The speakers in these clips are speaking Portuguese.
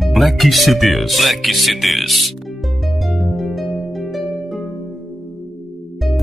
Black CDs. Black CDs.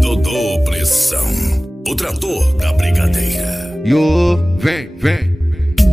Dodô Pressão. O trator da brigadeira. Yo, vem, vem.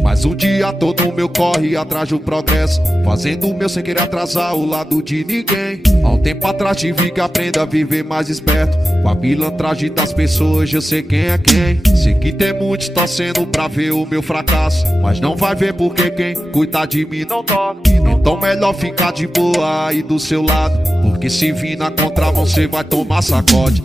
Mais um dia todo meu corre atrás do progresso Fazendo o meu sem querer atrasar o lado de ninguém. Há um tempo atrás tive que aprender a viver mais esperto Com a pilantragem das pessoas eu sei quem é quem. Sei que tem muitos torcendo pra ver o meu fracasso Mas não vai ver porque quem cuida de mim não toca Então melhor ficar de boa aí do seu lado Porque se vir na contramão cê vai tomar sacode.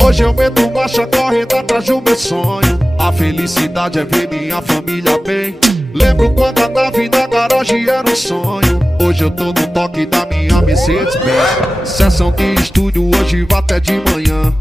Hoje eu meto marcha correndo atrás do meu sonho A felicidade é ver minha família bem Lembro quando a nave na garagem era um sonho. Hoje eu tô no toque da minha Mercedes-Benz. Sessão de estúdio hoje vai até de manhã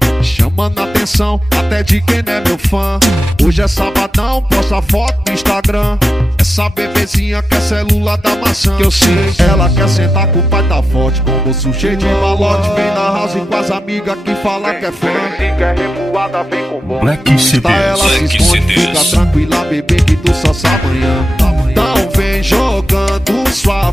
Chamando a atenção até de quem não é meu fã Hoje é sabadão, posta foto no Instagram Essa bebezinha quer celular da maçã Que eu sei, ela quer sentar com o pai tá forte Com o bolso cheio de malote Vem na house com as amigas que fala que é fã quer revoada, vem com bom. Black Tá CDs. ela se Black esconde, CDs. fica tranquila, bebê, que tu só sabe amanhã. Então vem jogando sua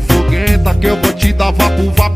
fogueta, que eu vou te dar vapo, vapo,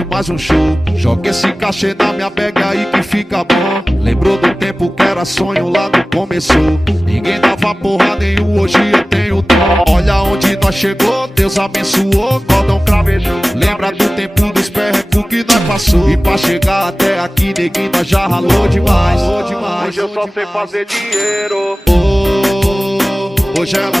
mais um show. Joga esse cachê na minha bag aí que fica bom. Lembrou do tempo que era sonho lá do começou. Ninguém dava porra nenhum, hoje eu tenho dom. Olha onde nós chegou, Deus abençoou, Gordão cravejou. Lembra do tempo dos perrecos que nós passou. E pra chegar até aqui, neguinho, nós já ralou demais. Ralou demais. Hoje eu só sei fazer dinheiro. Oh, hoje ela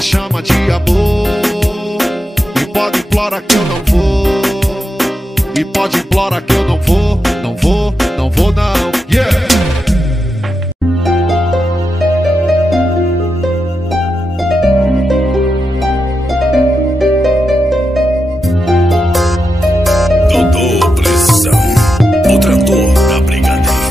chama de amor. E pode implorar que eu não vou. E pode implorar que eu não vou. Não vou, não vou não.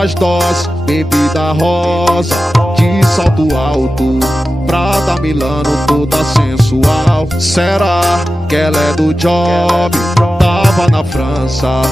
Duas doses, bebida rosa, de salto alto, Prada Milano toda sensual. Será que ela é do job? Tava na França,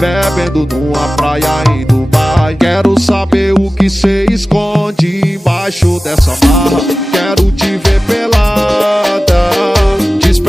bebendo numa praia em Dubai. Quero saber o que cê esconde embaixo dessa marra. Quero te ver pelada.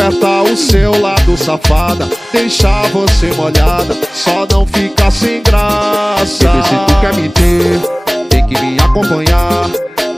Despertar o seu lado safada. Deixar você molhada. Só não ficar sem graça. Se tu quer me ter. Tem que me acompanhar.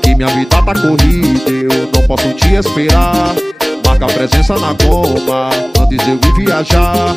Que minha vida tá corrida. Eu não posso te esperar. Marca presença na goma. Antes eu ir viajar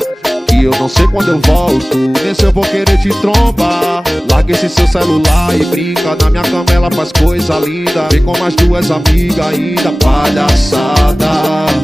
Que eu não sei quando eu volto Nem se eu vou querer te trombar. Larga esse seu celular e brinca Na minha cama ela faz coisa linda. Vem com mais duas amigas ainda Palhaçada.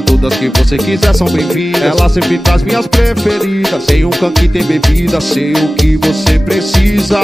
Todas que você quiser são bem-vindas. Ela sempre traz minhas preferidas. Tem um can que tem bebida Sei o que você precisa.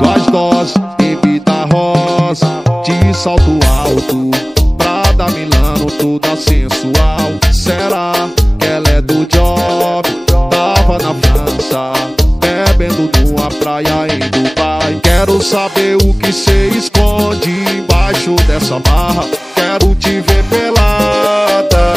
Duas doses, bebida rosa De salto alto. Prada Milano, toda sensual Será que ela é do job? Tava na França Bebendo numa praia em Dubai Quero saber o que cê esconde Embaixo dessa barra Quero te ver pelada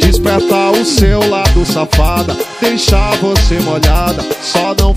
Despertar o seu lado safada Deixar você molhada Só não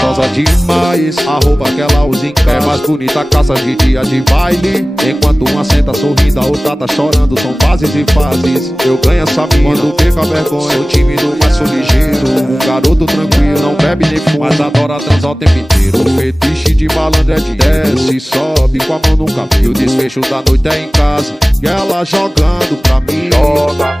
Gostosa demais. Arroba aquela usinha É mais bonita caça de dia de baile. Enquanto uma senta sorrindo A outra tá chorando São fases e fases. Eu ganho essa mina. Quando perco a vergonha Sou tímido, mas sou ligeiro. Um garoto tranquilo Não bebe nem fuma Mas adora transar o tempo inteiro. O fetiche de malandro é de desce sobe Com a mão no cabelo E o desfecho da noite é em casa E ela jogando pra mim. Joga,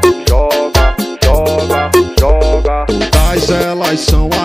joga, joga, joga. Todas elas são atriz,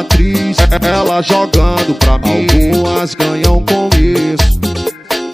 ela jogando pra mim. Algumas ganham com isso,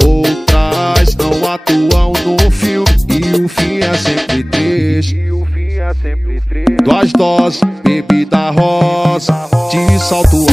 outras não atuam no filme. E o fim é sempre triste. E o fim é sempre triste. Duas doses, bebida rosa, de salto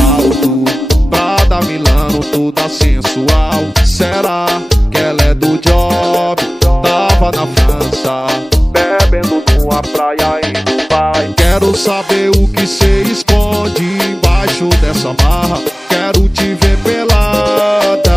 quero te ver pelada.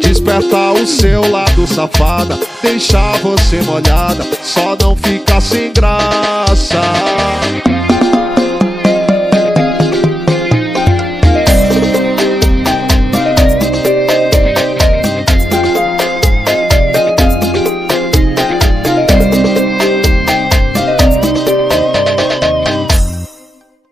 despertar o seu lado safada, deixar você molhada, só não fica sem graça.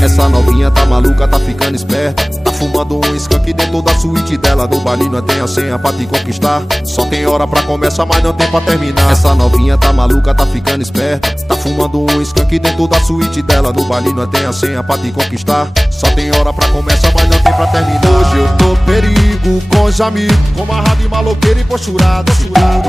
Essa novinha tá maluca, tá ficando esperta. Tá fumando um skunk dentro da suíte dela. No baile não tem a senha pra te conquistar. Só tem hora pra começar, mas não tem pra terminar. Essa novinha tá maluca, tá ficando esperta. Tá fumando um skunk dentro da suíte dela. No baile não tem a senha pra te conquistar. Só tem hora pra começar, mas não tem pra terminar. Hoje eu tô perigo com os amigos. Com amarrado e maloqueiro e posturado. Posturado,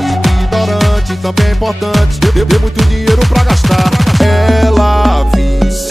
ignorante, também é importante. Eu dei muito dinheiro pra gastar. Ela viciou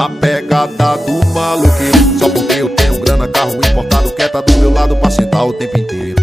na pegada do maluqueiro. Só porque eu tenho grana, carro importado, quieta do meu lado pra sentar o tempo inteiro.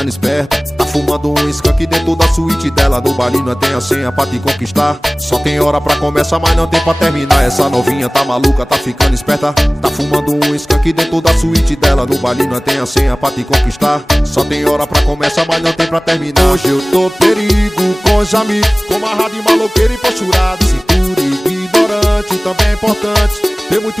Ficando. Tá fumando um skunk dentro da suíte dela. No baile não tem a senha pra te conquistar. Só tem hora pra começar, mas não tem pra terminar. Essa novinha tá maluca, tá ficando esperta. Tá fumando um skunk dentro da suíte dela. No baile não tem a senha pra te conquistar. Só tem hora pra começar, mas não tem pra terminar. Hoje eu tô perigo com os amigos. Com amarrado e maloqueiro e posturado. Cintura ignorante, também é importante. Ter muito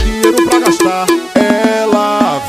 dinheiro pra gastar. Ela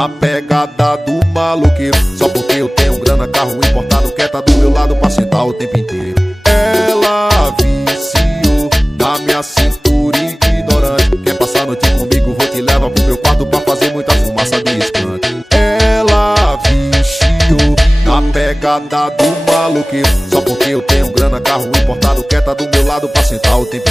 na pegada do maluqueiro. Só porque eu tenho grana, carro importado, quieta do meu lado pra sentar o tempo inteiro. Ela viciou na minha cintura ignorante. Quer passar a noite comigo? Vou te levar pro meu quarto pra fazer muita fumaça de skunk. Ela viciou na pegada do maluqueiro. Só porque eu tenho grana, carro importado, quieta do meu lado pra sentar o tempo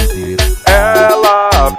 inteiro. Ela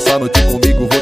passar a noite comigo, vou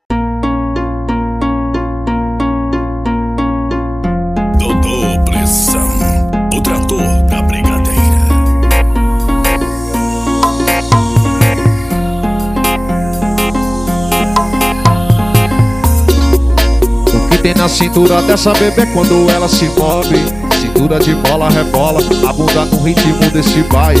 na cintura dessa bebê quando ela se move. Cintura de bola rebola, a bunda no ritmo desse baile.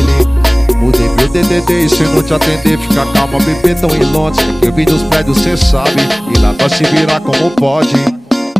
Mudei meu DDD e se não te atender fica calma Bebê tão em Londres, eu vim dos prédios cê sabe E lá nós se virar como pode.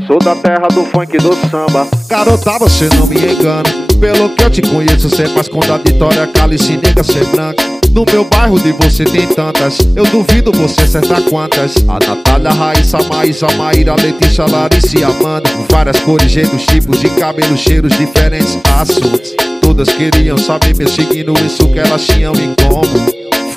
Sou da terra do funk e do samba. Garota, você não me engana. Pelo que eu te conheço, cê faz contraditória Cálice nega, cê branca No meu bairro de você tem tantas. Eu duvido você acertar quantas. A Natália, Raíssa, Maísa, Maíra, Letícia, Larissa e Amanda. Várias cores, jeitos, tipos de cabelo, cheiros diferentes. Assuntos Todas queriam saber meu signo Isso que elas tinham em comum.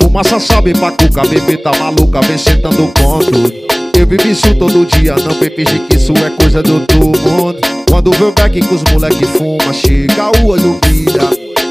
Fumaça sobe pra cuca, bebê tá maluca Vem sentando com tudo. Eu vivi isso todo dia, não vem fingir que isso é coisa do outro mundo Quando o back com os moleque fuma, chega o olho brilha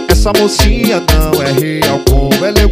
Essa mocinha não é real como ela é o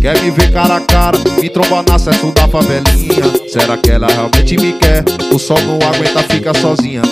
Quer me ver cara a cara, me tromba na acesso da favelinha. Será que ela realmente me quer? O sol não aguenta, fica sozinha.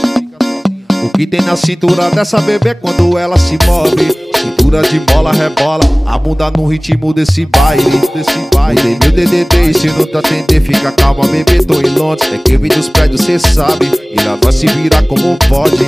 O que tem na cintura dessa bebê quando ela se move Cintura de bola rebola, a bunda no ritmo desse baile, desse baile. Meu DDD se não te atender, fica calma, bebê, tô em Londres. É que vem dos prédios, cê sabe, e lá nós se virar como pode.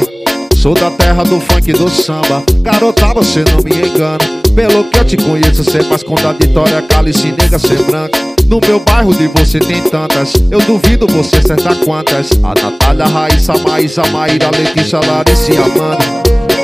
Sou da terra do funk e do samba, garota, você não me engana. Pelo que eu te conheço, cê faz contraditória, cálice nega, cê branca. No meu bairro de você tem tantas, eu duvido você acertar quantas. A Natália, Raíssa, Maísa, Maíra, Letícia, Larissa e Amanda.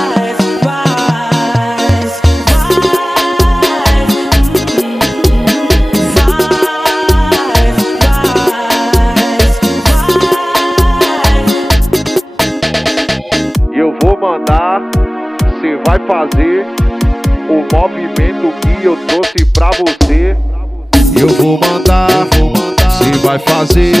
Você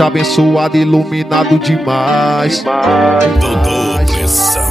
Te abençoado, iluminado demais. Dodô Pressão,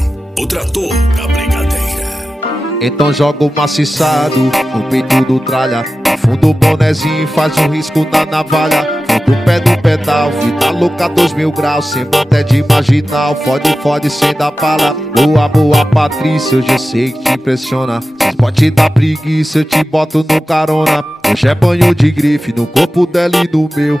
o trator da brigadeira. Então joga o maciçado no peito do tralha. Afunda o bonezinho e faz um risco na navalha. Funda o pé do pedal, vida louca dois mil graus. Sem até de marginal, fode, fode sem dar pala. Boa, boa Patrícia, hoje eu sei que te impressiona. Se pode dar preguiça, eu te boto no carona. Hoje é banho de grife no corpo dela e no meu.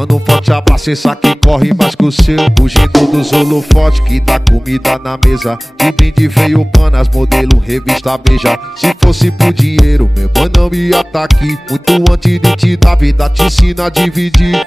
Um forte esse aqui corre mais que o seu. Fugindo dos holofotes que dá comida na mesa. De brinde veio panas, modelo revista beija. Se fosse por dinheiro, meu mano não ia tá aqui. Muito antes de te dar vida, te ensina a dividir.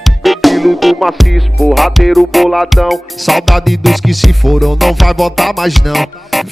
Estilo do maciço, porradeiro boladão. Saudade dos que se foram, não vai voltar mais não.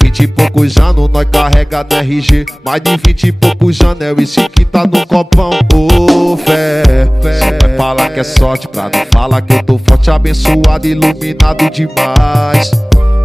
Vinte e poucos anos, nós carrega no RG. Mais de vinte e poucos anos, é esse que tá no copão. Ô, fé, cê vai falar que é sorte, pra não falar que eu tô forte, abençoado, iluminado demais.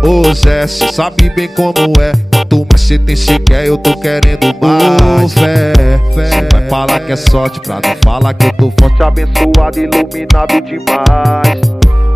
Ô Zé, cê sabe bem como é. Quanto mais cê tem, cê quer, eu tô querendo mais. Fé, cê vai falar que é sorte, pra não falar que eu tô forte, Te abençoado, iluminado demais.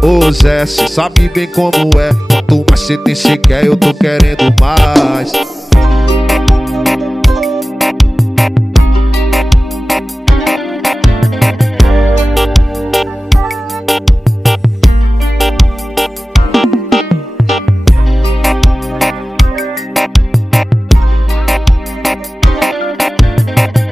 Ô Zé, cê sabe bem como é. Quanto mais cê tem, cê quer, eu tô querendo mais.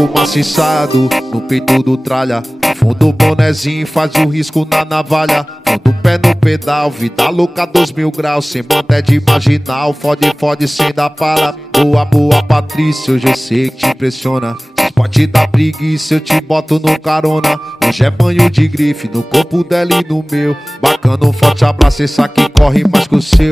Então joga o maciçado no peito do tralha. Fundo o bonezinho, faz o risco na navalha. Fundo o pé no pedal, vida louca dois mil graus. Sem banda de marginal, fode, fode sem dar pala. Boa, boa, Patrícia, hoje eu sei que te impressiona. Pode dar preguiça, eu te boto no carona. Hoje é banho de grife no corpo dela e no meu. Bacana, um forte abraço, esse aqui corre mais que o seu.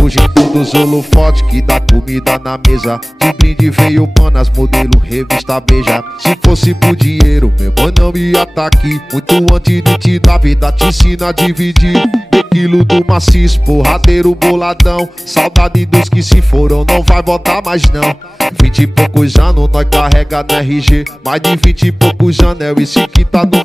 Fugindo dos holofotes que dá comida na mesa. De brinde veio panas, modelo revista beija. Se fosse por dinheiro, meu mano não ia tá aqui. Muito antes de te dar vida, te ensina a dividir. Aquilo do maciço, porradeiro boladão. Saudade dos que se foram, não vai voltar mais não. Vinte e poucos anos, nós carrega no RG. Mais de vinte e poucos anos, é esse que tá no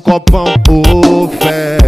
copão. Ô, fé,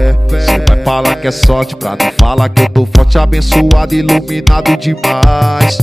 cê vai falar que é sorte, pra não falar que eu tô forte, abençoado, iluminado demais.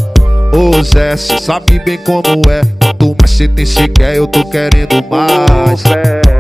Ô Zé, cê sabe bem como é. Quanto mais cê tem, cê quer, eu tô querendo mais. Vai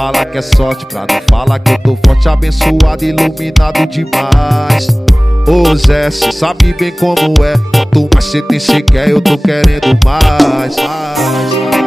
falar que é sorte, pra não falar que eu tô forte, abençoado, iluminado demais. Ô Zé, cê sabe bem como é. Quanto mais cê tem, cê quer, eu tô querendo mais. mais, mais.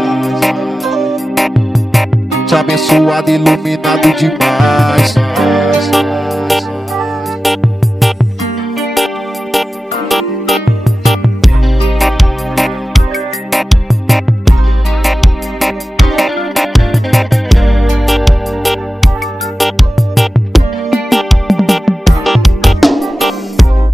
Te abençoado, iluminado demais. Mais, mais. Mais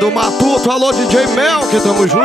Edu Matuto, alô, DJ Mel, que tamo junto.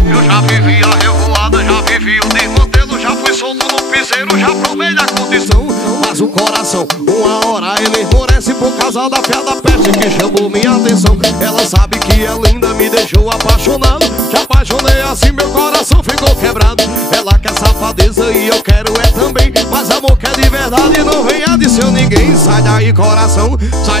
Eu já vivi a revoada, já vivi o desmantelo, já fui solto no piseiro, já provei da condição. Mas o coração, uma hora ele esmorece por causa da piada peste que chamou minha atenção. Ela sabe que é linda, me deixou apaixonado. Já apaixonei assim, meu coração ficou quebrado. Ela quer safadeza e eu quero é também. Mas amor quer de verdade, não venha de seu ninguém. Sai daí, coração, sai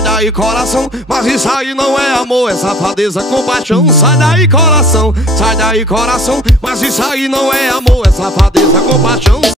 daí, coração. Mas isso aí não é amor, é safadeza com paixão. Sai daí, coração, sai daí, coração. Mas isso aí não é amor, é safadeza com paixão.